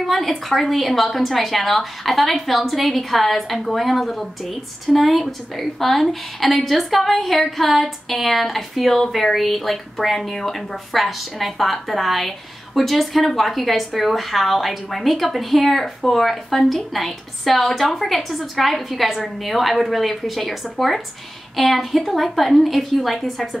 everyone, it's Karlee and welcome to my channel. I thought I'd film today because I'm going on a little date tonight, which is very fun. And I just got my hair cut and I feel very like brand new and refreshed and I thought that I would just kind of walk you guys through how I do my makeup and hair for a fun date night. So don't forget to subscribe if you guys are new. I would really appreciate your support. And hit the like button if you like these types of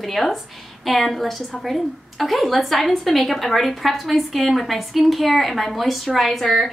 videos. And let's just hop right in. Okay, let's dive into the makeup. I've already prepped my skin with my skincare and my moisturizer.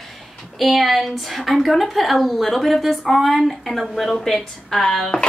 And I'm going to put a little bit of this on and a little bit of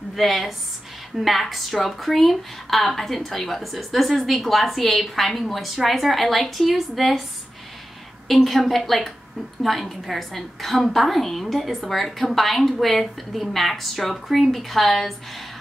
this MAC Strobe Cream. Um, I didn't tell you what this is. This is the Glossier Priming Moisturizer. I like to use this in like not in comparison, combined is the word, combined with the MAC Strobe Cream because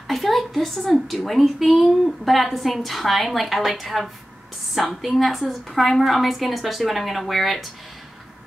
I feel like this doesn't do anything, but at the same time, like I like to have something that says primer on my skin, especially when I'm going to wear it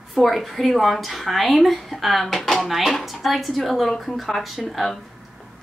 for a pretty long time, um, all night. I like to do a little concoction of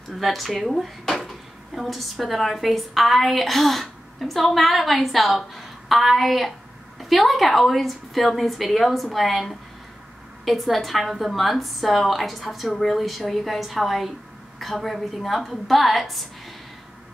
the two, and we'll just spread that on our face. I, I'm so mad at myself. I feel like I always film these videos when it's the time of the month, so I just have to really show you guys how I cover everything up. But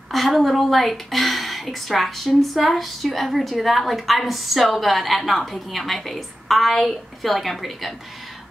I had a little like extraction sesh. Do you ever do that? Like I'm so good at not picking at my face. I feel like I'm pretty good.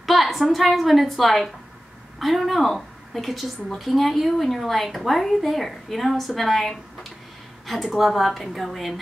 But sometimes when it's like, I don't know, like it's just looking at you and you're like, why are you there? You know? So then I had to glove up and go in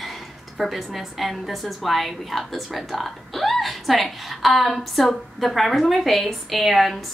for business and this is why we have this red dot. so anyway, um, so the primer's on my face and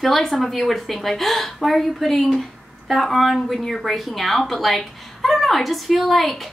feel like some of you would think like, why are you putting that on when you're breaking out? But like, I don't know, I just feel like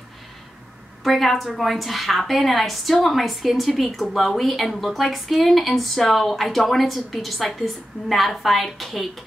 breakouts are going to happen and I still want my skin to be glowy and look like skin. And so I don't want it to be just like this mattified cake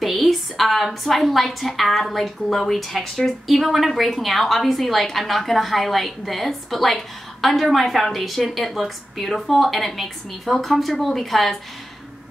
base. Um, so I like to add like glowy textures. Even when I'm breaking out obviously like I'm not gonna highlight this but like under my foundation it looks beautiful and it makes me feel comfortable because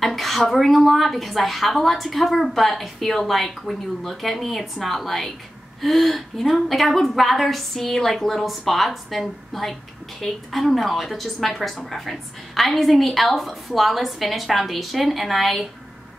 I'm covering a lot because I have a lot to cover but I feel like when you look at me it's not like you know? Like I would rather see like little spots than like caked I don't know that's just my personal preference. I'm using the e.l.f. Flawless Finish Foundation and I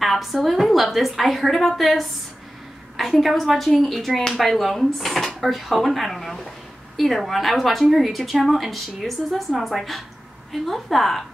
absolutely love this. I heard about this I think I was watching Adrienne Bailon's or Houghton I don't know. Either one. I was watching her YouTube channel and she uses this and I was like I love that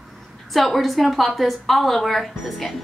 so we're just gonna plop this all over the skin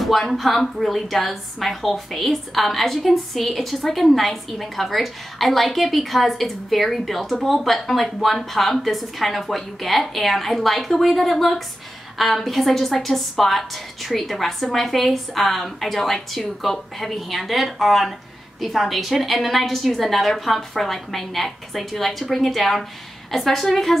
one pump really does my whole face. Um, as you can see, it's just like a nice even coverage. I like it because it's very buildable, but on like one pump, this is kind of what you get. And I like the way that it looks. Um, because I just like to spot treat the rest of my face. Um, I don't like to go heavy handed on the foundation and then I just use another pump for like my neck because I do like to bring it down especially because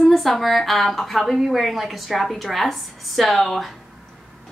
in the summer um, I'll probably be wearing like a strappy dress so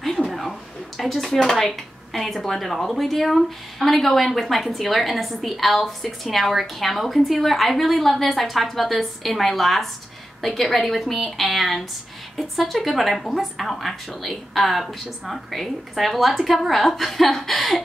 I don't know. I just feel like I need to blend it all the way down. I'm to go in with my concealer and this is the e.l.f. 16 Hour Camo Concealer. I really love this. I've talked about this in my last like get ready with me and it's such a good one. I'm almost out actually, uh, which is not great because I have a lot to cover up.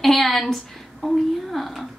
and oh yeah,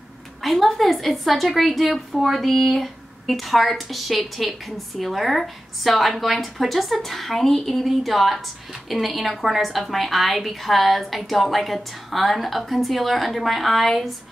I love this. It's such a great dupe for the Tarte Shape Tape Concealer. So I'm going to put just a tiny itty bitty dot in the inner corners of my eye because I don't like a ton of concealer under my eyes.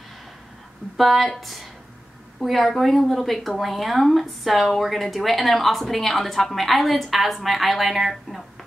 But we are going a little bit glam, so we're going to do it. And then I'm also putting it on the top of my eyelids as my eyeliner, no,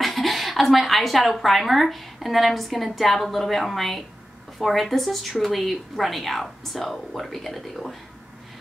as my eyeshadow primer. And then I'm just going to dab a little bit on my forehead. This is truly running out, so what are we going to do?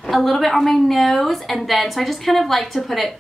A little bit on my nose and then so I just kind of like to put it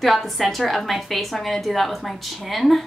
throughout the center of my face. So I'm going to do that with my chin.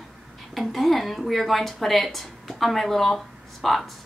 And then we are going to put it on my little spots.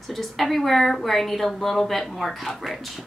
So just everywhere where I need a little bit more coverage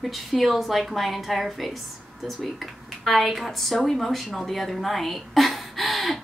which feels like my entire face this week. I got so emotional the other night.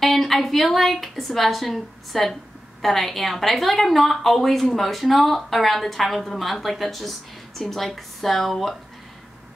And I feel like Sebastian said that I am but I feel like I'm not always emotional around the time of the month. Like that's just seems like so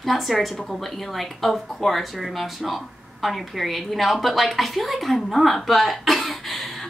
not stereotypical but you like of course you're emotional on your period, you know? But like, I feel like I'm not, but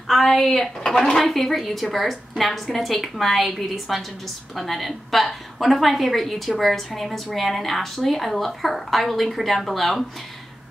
I, one of my favorite YouTubers, now I'm just gonna take my beauty sponge and just blend that in, but one of my favorite YouTubers, her name is Rhiannon Ashlee. I love her. I will link her down below.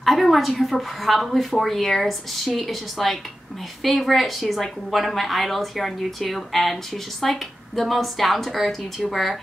I've been watching her for probably four years. She is just like my favorite. She's like one of my idols here on YouTube and she's just like the most down-to-earth YouTuber.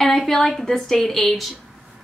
And I feel like this day and age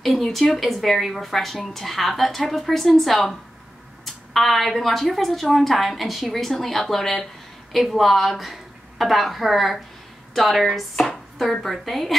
in YouTube is very refreshing to have that type of person. So I've been watching her for such a long time and she recently uploaded a vlog about her daughter's third birthday.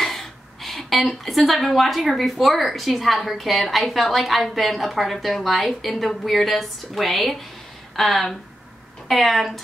and since I've been watching her before she's had her kid, I felt like I've been a part of their life in the weirdest way. Um, and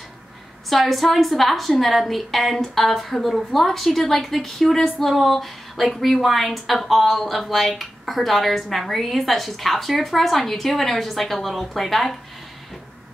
so I was telling Sebastian that at the end of her little vlog, she did like the cutest little like rewind of all of like her daughter's memories that she's captured for us on YouTube and it was just like a little playback.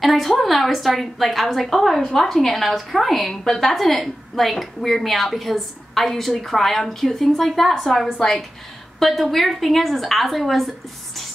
And I told him that I was starting, like, I was like, oh, I was watching it and I was crying. But that didn't, like, weird me out because I usually cry on cute things like that. So I was like, but the weird thing is, is as I was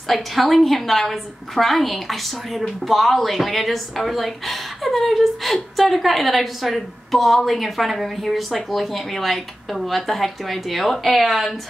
like telling him that I was crying, I started bawling. Like I just, I was like, and then I just started crying. And then I just started bawling in front of him and he was just like looking at me like, what the heck do I do? And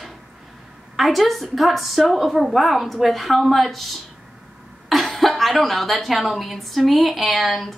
I just got so overwhelmed with how much, I don't know, that channel means to me and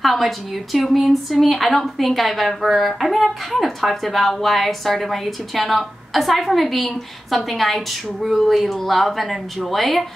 how much YouTube means to me. I don't think I've ever, I mean I've kind of talked about why I started my YouTube channel aside from it being something I truly love and enjoy,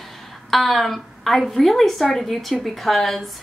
um, I really started YouTube because,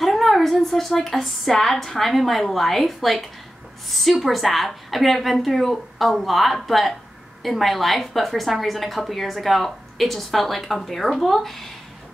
I don't know, I was in such like a sad time in my life, like super sad. I mean, I've been through a lot, but in my life, but for some reason a couple years ago, it just felt like unbearable.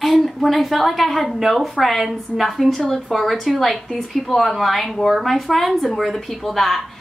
And when I felt like I had no friends, nothing to look forward to, like these people online were my friends and were the people that,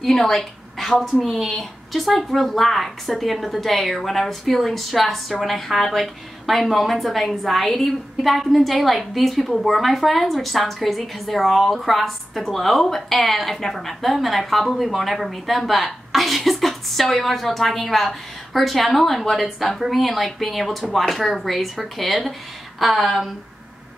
you know, like helped me just like relax at the end of the day or when I was feeling stressed or when I had like my moments of anxiety back in the day. Like these people were my friends which sounds crazy because they're all across the globe and I've never met them and I probably won't ever meet them but I just got so emotional talking about her channel and what it's done for me and like being able to watch her raise her kid um,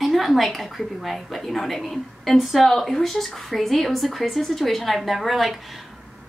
and not in like a creepy way but you know what I mean. And so it was just crazy. It was the craziest situation. I've never like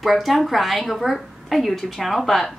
broke down crying over a YouTube channel, but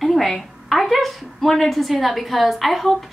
anyway, I just wanted to say that because I hope,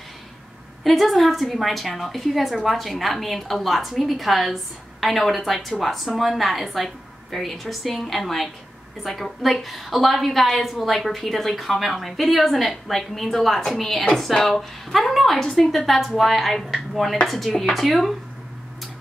and it doesn't have to be my channel, if you guys are watching, that means a lot to me because I know what it's like to watch someone that is like very interesting and like is like a, like a lot of you guys will like repeatedly comment on my videos and it like means a lot to me. And so I don't know. I just think that that's why I wanted to do YouTube.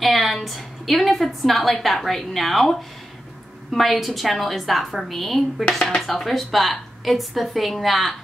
And even if it's not like that right now my YouTube channel is that for me, which sounds selfish, but it's the thing that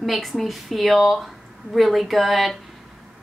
makes me feel really good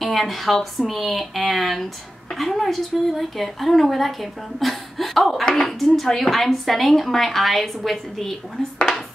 and helps me and I don't know, I just really like it. I don't know where that came from. oh, I didn't tell you, I'm setting my eyes with the, what is this?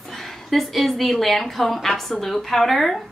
This is the Lancome Absolute Powder.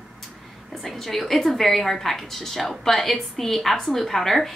I guess I can show you. It's a very hard package to show, but it's the Absolute Powder.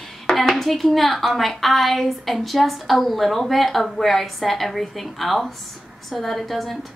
And I'm taking that on my eyes and just a little bit of where I set everything else so that it doesn't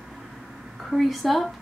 crease up.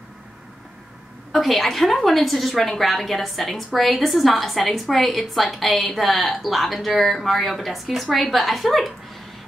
Okay, I kind of wanted to just run and grab and get a setting spray. This is not a setting spray. It's like a the lavender Mario Badescu spray, but I feel like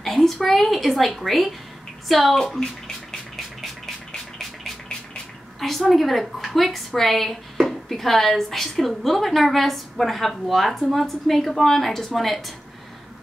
any spray is like great. So I just want to give it a quick spray because I just get a little bit nervous when I have lots and lots of makeup on. I just want it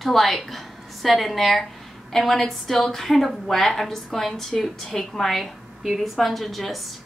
to like set in there. And when it's still kind of wet, I'm just going to take my beauty sponge and just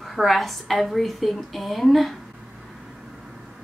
press everything in.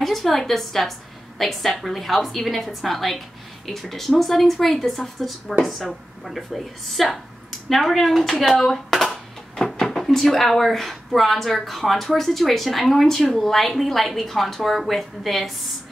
I just feel like this steps like step really helps even if it's not like a traditional setting spray this stuff just works so wonderfully so now we're going to go into our bronzer contour situation. I'm going to lightly, lightly contour with this.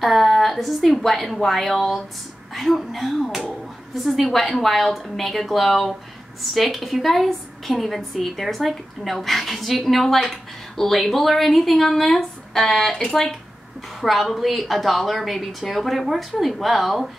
Uh, this is the Wet n Wild, I don't know. This is the Wet n Wild Mega Glow stick. If you guys can even see, there's like no packaging, no like label or anything on this. Uh, it's like probably a dollar, maybe two, but it works really well.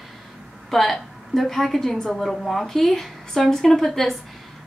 But their packaging's a little wonky. So I'm just gonna put this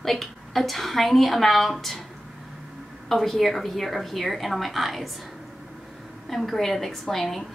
like a tiny amount over here, over here, over here, and on my eyes. I'm great at explaining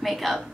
makeup.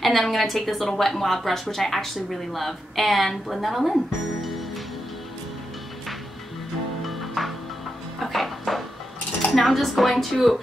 And then I'm going to take this little Wet n Wild brush, which I actually really love, and blend that all in. Okay. Now I'm just going to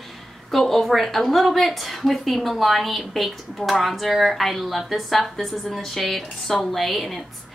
go over it a little bit with the Milani Baked Bronzer. I love this stuff. This is in the shade Soleil, and it's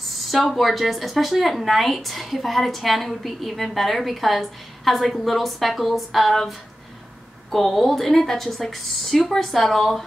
so gorgeous, especially at night. If I had a tan, it would be even better because it has like little speckles of gold in it that's just like super subtle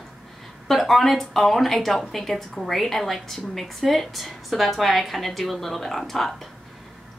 but on its own I don't think it's great. I like to mix it so that's why I kind of do a little bit on top.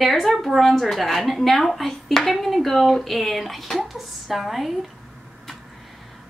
There's our bronzer done. Now I think I'm going to go in, I can't decide,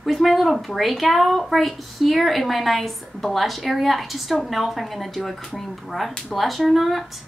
with my little breakout right here in my nice blush area. I just don't know if I'm going to do a cream blush or not.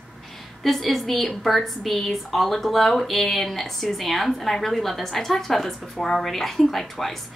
This is the Burt's Bees Glow in Suzanne's, and I really love this. I talked about this before already, I think like twice.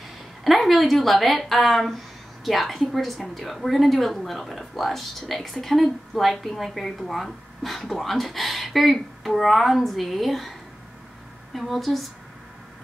And I really do love it. Um, yeah, I think we're just going to do it. We're going to do a little bit of blush today because I kind of like being like very blonde, blonde, very bronzy. And we'll just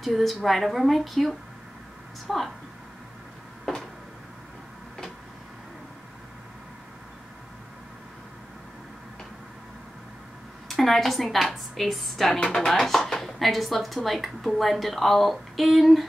do this right over my cute spot. And I just think that's a stunning blush. I just love to like blend it all in.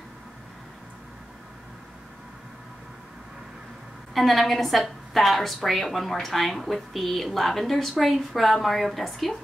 And then I'm going to set that or spray it one more time with the lavender spray from Mario Badescu.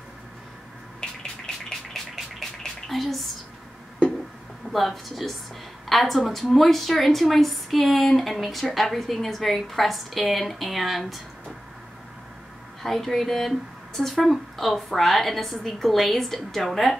I just love to just add so much moisture into my skin and make sure everything is very pressed in and hydrated. This is from Ofra and this is the Glazed Donut.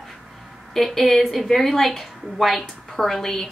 It is a very like white pearly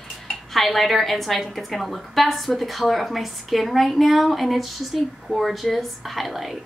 highlighter and so I think it's going to look best with the color of my skin right now and it's just a gorgeous highlight.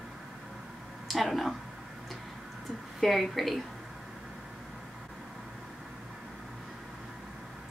I don't know. It's very pretty.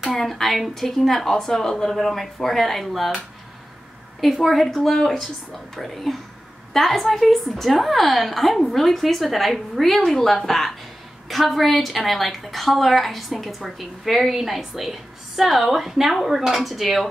And I'm taking that also a little bit on my forehead. I love a forehead glow. It's just so pretty that is my face done. I'm really pleased with it. I really love that coverage and I like the color. I just think it's working very nicely. So now what we're going to do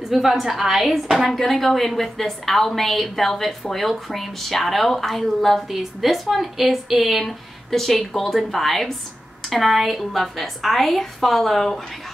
is move on to eyes and I'm gonna go in with this Almay Velvet Foil Cream Shadow. I love these. This one is in the shade Golden Vibes and I love this. I follow, oh my gosh,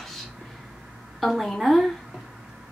Elena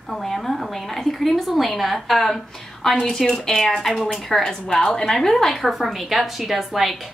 Allana, Elena, I think her name is Elena, um, on YouTube and I will link her as well. And I really like her for makeup. She does like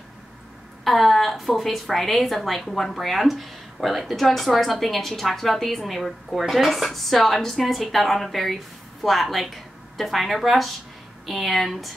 uh, full face Fridays of like one brand or like the drugstore or something and she talked about these and they were gorgeous. So I'm just going to take that on a very flat like definer brush and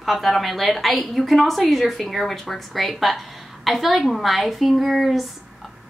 pop that on my lid. I You can also use your finger which works great but I feel like my fingers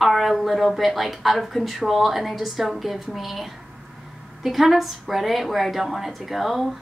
are a little bit like out of control and they just don't give me they kind of spread it where I don't want it to go.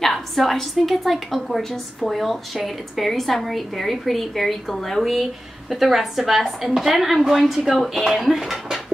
Yeah, so I just think it's like a gorgeous foil shade. It's very summery, very pretty, very glowy with the rest of us. And then I'm going to go in,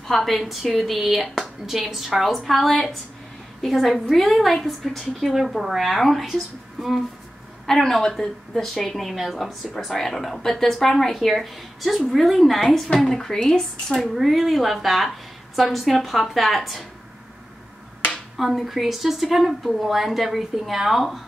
pop into the James Charles palette because I really like this particular brown. I just, mm, I don't know what the, the shade name is. I'm super sorry, I don't know. But this brown right here is just really nice for in the crease. So I really love that. So I'm just going to pop that on the crease just to kind of blend everything out.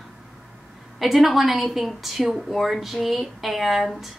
I didn't want anything too orangey and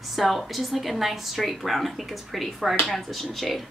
so just like a nice straight brown I think is pretty for our transition shade.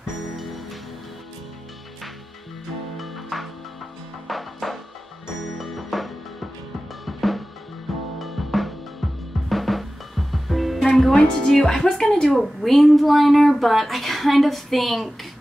Going to do, I was going to do a winged liner, but I kind of think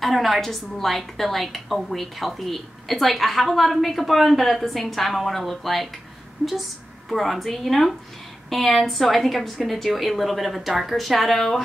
I don't know, I just like the like awake healthy. It's like I have a lot of makeup on, but at the same time I want to look like I'm just bronzy, you know? And so I think I'm just going to do a little bit of a darker shadow.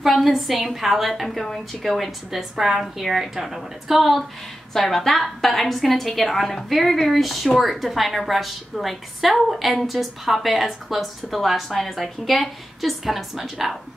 From the same palette, I'm going to go into this brown here. I don't know what it's called. Sorry about that. But I'm just to take it on a very, very short definer brush like so and just pop it as close to the lash line as I can get. Just kind of smudge it out.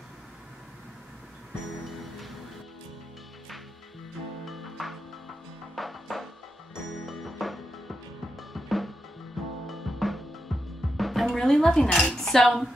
I'm really loving that. So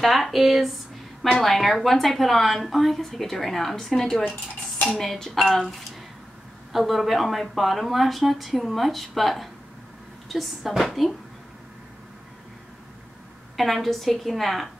that is my liner. Once I put on, oh, I guess I could do it right now. I'm just to do a smidge of a little bit on my bottom lash, not too much, but just something. And I'm just taking that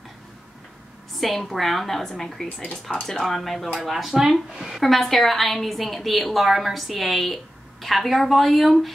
same brown that was in my crease. I just popped it on my lower lash line. For mascara, I am using the Laura Mercier Caviar Volume.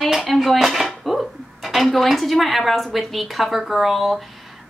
I am going, ooh, I'm going to do my eyebrows with the CoverGirl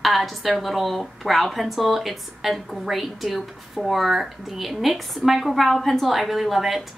uh, just their little brow pencil. It's a great dupe for the NYX Micro Brow Pencil. I really love it.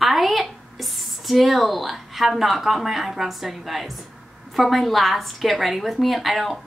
I still have not gotten my eyebrows done, you guys. From my last Get Ready With Me, and I don't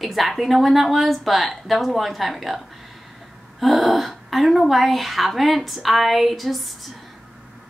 exactly know when that was, but that was a long time ago. Ugh, I don't know why I haven't. I just...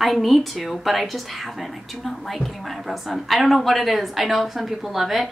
I need to, but I just haven't. I do not like getting my eyebrows done. I don't know what it is. I know some people love it.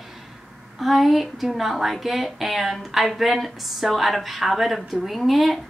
I do not like it and I've been so out of habit of doing it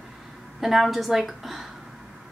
that now I'm just like,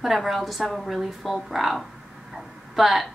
whatever, I'll just have a really full brow. But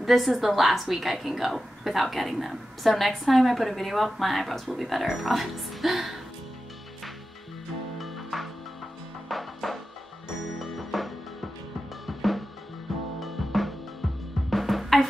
this is the last week I can go without getting them. So next time I put a video up, my eyebrows will be better, I promise.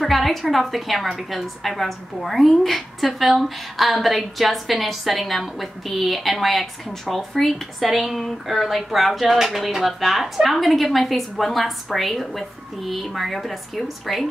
forgot I turned off the camera because eyebrows were boring to film, um, but I just finished setting them with the NYX Control Freak setting or like brow gel. I really love that. Now I'm going to give my face one last spray with the Mario Badescu spray.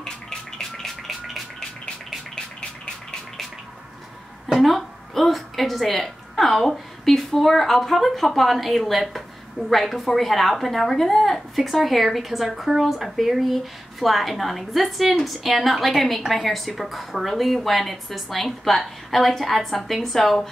I know, ugh, I just ate it. Now, before, I'll probably pop on a lip right before we head out but now we're gonna fix our hair because our curls are very flat and non-existent and not like I make my hair super curly when it's this length but I like to add something so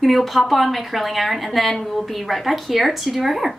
I'm gonna go pop on my curling iron and then we will be right back here to do our hair.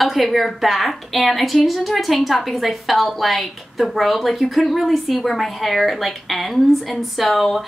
Okay, we are back and I changed into a tank top because I felt like the robe, like you couldn't really see where my hair like ends and so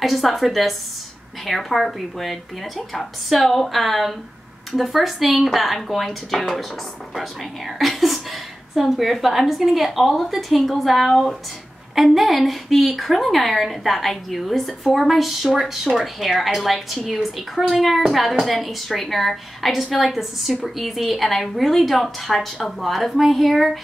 I just thought for this hair part we would be in a tank top. So um, the first thing that I'm going to do is just brush my hair. Sounds weird, but I'm just to get all of the tangles out. And then the curling iron that I use for my short, short hair, I like to use a curling iron rather than a straightener. I just feel like this is super easy and I really don't touch a lot of my hair.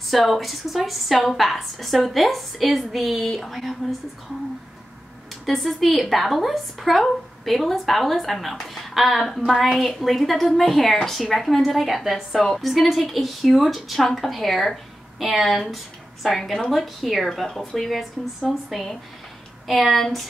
So it just goes away so fast. So this is the, oh my god, what is this called? This is the Babyliss Pro Babyliss, Babyliss, I don't know. Um, my lady that did my hair, she recommended I get this. So I'm just to take a huge chunk of hair and, sorry, I'm to look here, but hopefully you guys can still see. And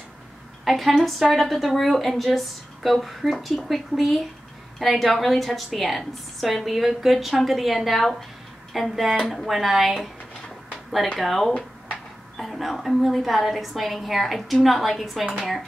I kind of start up at the root and just go pretty quickly and I don't really touch the ends. So I leave a good chunk of the end out and then when I let it go, I don't know, I'm really bad at explaining hair. I do not like explaining hair.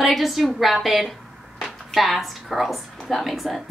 But I just do rapid, fast curls, if that makes sense.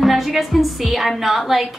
And as you guys can see, I'm not like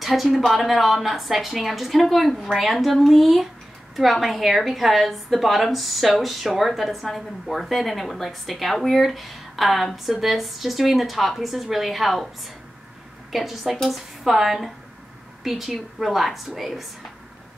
touching the bottom at all. I'm not sectioning. I'm just kind of going randomly throughout my hair because the bottom's so short that it's not even worth it and it would like stick out weird. Um, so this, just doing the top pieces really helps get just like those fun beachy, relaxed waves.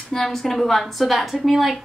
And then I'm just to move on. So that took me like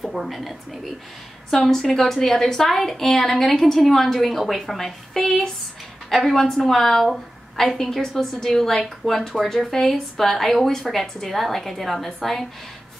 four minutes maybe. So I'm just to go to the other side and I'm to continue on doing away from my face. Every once in a while, I think you're supposed to do like one towards your face, but I always forget to do that like I did on this side.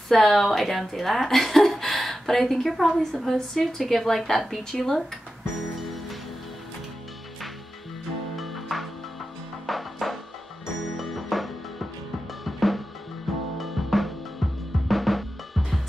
So I don't do that. but I think you're probably supposed to, to give like that beachy look.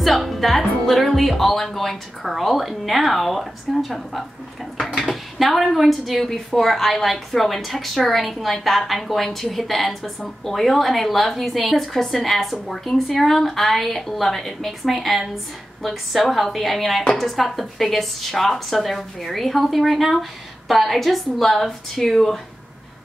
So that's literally all I'm going to curl. Now, I'm just gonna turn this off, kind of. Now what I'm going to do before I like throw in texture or anything like that, I'm going to hit the ends with some oil and I love using this Kristin Ess working serum. I love it. It makes my ends look so healthy. I mean, I just got the biggest chop, so they're very healthy right now. But I just love to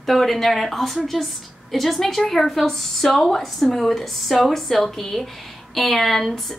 throw it in there and it also just, it just makes your hair feel so smooth, so silky and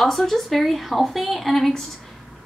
also just very healthy and it makes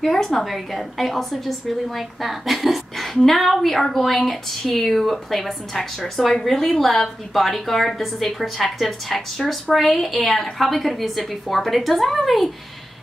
your hair smell very good. I also just really like that. now we are going to play with some texture. So I really love the Bodyguard. This is a protective texture spray and I probably could have used it before, but it doesn't really,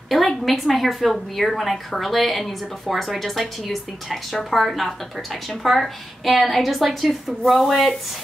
it like makes my hair feel weird when I curl it and use it before. So I just like to use the texture part, not the protection part. And I just like to throw it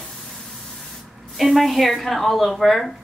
in my hair kind of all over.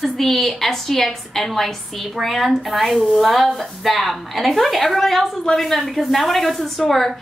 This is the SGX NYC brand and I love them. And I feel like everybody else is loving them because now when I go to the store,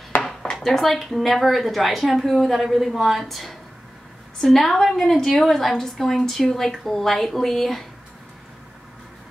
there's like never the dry shampoo that I really want. So now what I'm going to do is I'm just going to like lightly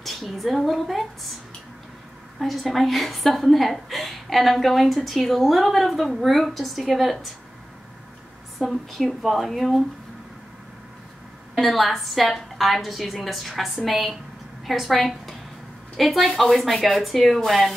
tease it a little bit. I just hit myself in the head. And I'm going to tease a little bit of the root just to give it some cute volume. And then last step, I'm just using this Tresemme hairspray. It's like always my go-to when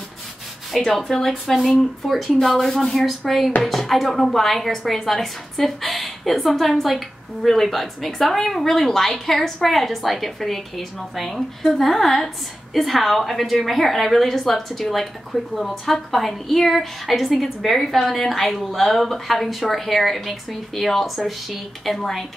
I don't feel like spending $14 on hairspray, which I don't know why hairspray is that expensive. It sometimes like really bugs me because I don't even really like hairspray. I just like it for the occasional thing. So that is how I've been doing my hair and I really just love to do like a quick little tuck behind the ear. I just think it's very feminine. I love having short hair. It makes me feel so chic and like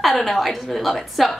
I don't know, I just really love it. So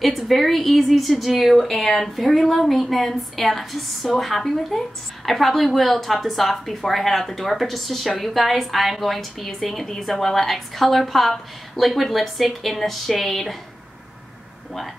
it's very easy to do and very low maintenance and I'm just so happy with it. I probably will top this off before I head out the door but just to show you guys I'm going to be using the Zoella X ColourPop liquid lipstick in the shade what?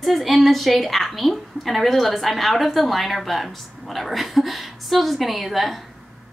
This is in the shade At Me and I really love this. I'm out of the liner but I'm just whatever. Still just gonna use it.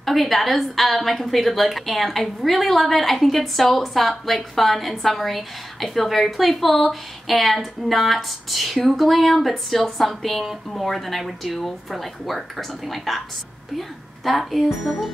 Okay, that is uh, my completed look and I really love it. I think it's so, so like fun and summery. I feel very playful and not too glam, but still something more than I would do for like work or something like that. But yeah, that is the look.